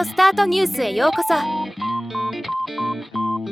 オスタートニュースへようこそ。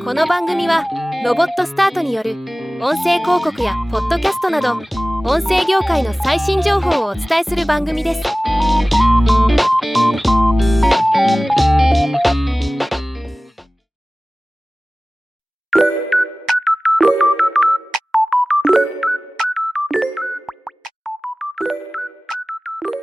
この番組はロボットスタートによる音声広告やポッドキャストなど音声業界の最新情報をお伝えする番組です。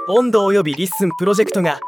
OND 及び LISTEN プロジェクトが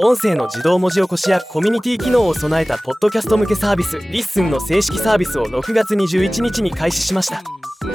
音声の自動文字起こしやコミュニティ機能を備えたポッドキャスト向けサービス LISTEN の正式サービスを6月21日に開始しました。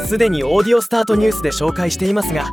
すでにオーディオスタートニュースで紹介していますが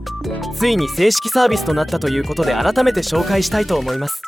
ついに正式サービスとなったということで改めて紹介したいと思います。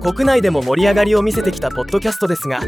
国内でも盛り上がりを見せてきたポッドキャストですが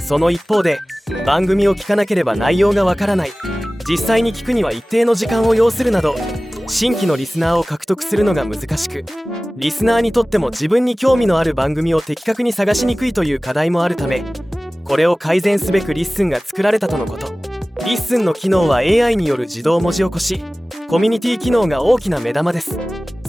その一方で番組を聞かなければ内容がわからない。実際に聞くには一定の時間を要するなど新規のリスナーを獲得するのが難しくリスナーにとっても自分に興味のある番組を的確に探しにくいという課題もあるためこれを改善すべく LISTEN が作られたとのこと。 LISTEN の機能は AI による自動文字起こしコミュニティ機能が大きな目玉です。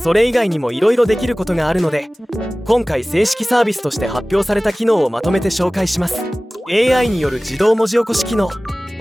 それ以外にも色々できることがあるので今回正式サービスとして発表された機能をまとめて紹介します。AI による自動文字起こし機能。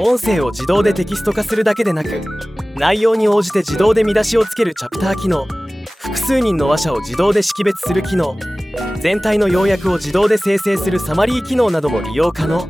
音声を自動でテキスト化するだけでなく内容に応じて自動で見出しをつけるチャプター機能。複数人の話者を自動で識別する機能全体の要約を自動で生成するサマリー機能なども利用可能。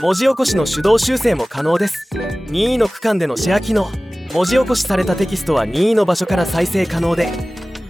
文字起こしの手動修正も可能です。任意の区間でのシェア機能。文字起こしされたテキストは任意の場所から再生可能で。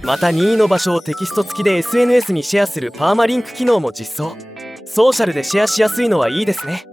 また任意の場所をテキスト付きで SNS にシェアするパーマリンク機能も実装。ソーシャルでシェアしやすいのはいいですね。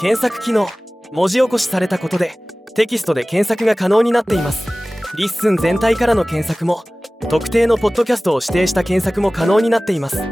検索機能。文字起こしされたことでテキストで検索が可能になっています。 LISTEN 全体からの検索も。特定のポッドキャストを指定した検索も可能になっています。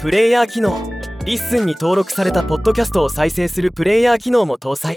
プレイヤー機能。 LISTEN に登録されたポッドキャストを再生するプレイヤー機能も搭載。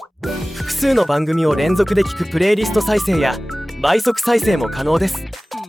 複数の番組を連続で聞くプレイリスト再生や倍速再生も可能です。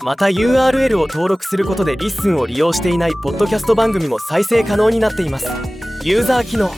また URL を登録することで LISTEN を利用していないポッドキャスト番組も再生可能になっています。ユーザー機能。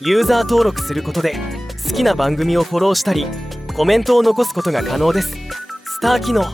ユーザー登録することで好きな番組をフォローしたりコメントを残すことが可能です。スター機能。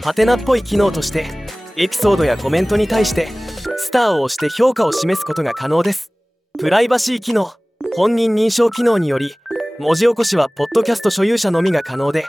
ハテナっぽい機能としてエピソードやコメントに対してスターを押して評価を示すことが可能です。プライバシー機能本人認証機能により文字起こしはポッドキャスト所有者のみが可能で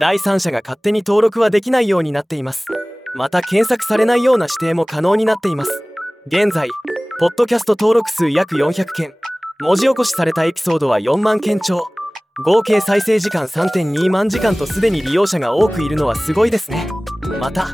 第三者が勝手に登録はできないようになっています。また検索されないような指定も可能になっています。現在ポッドキャスト登録数約400件。文字起こしされたエピソードは4万件超。合計再生時間3.2万時間とすでに利用者が多くいるのはすごいですね。また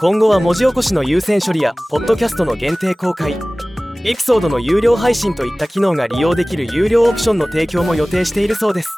今後は文字起こしの優先処理やポッドキャストの限定公開。エピソードの有料配信といった機能が利用できる有料オプションの提供も予定しているそうです。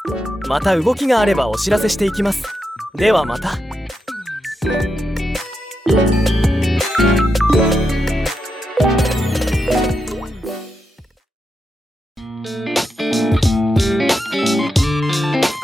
また動きがあればお知らせしていきます。ではまた。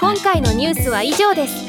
今回のニュースは以上です。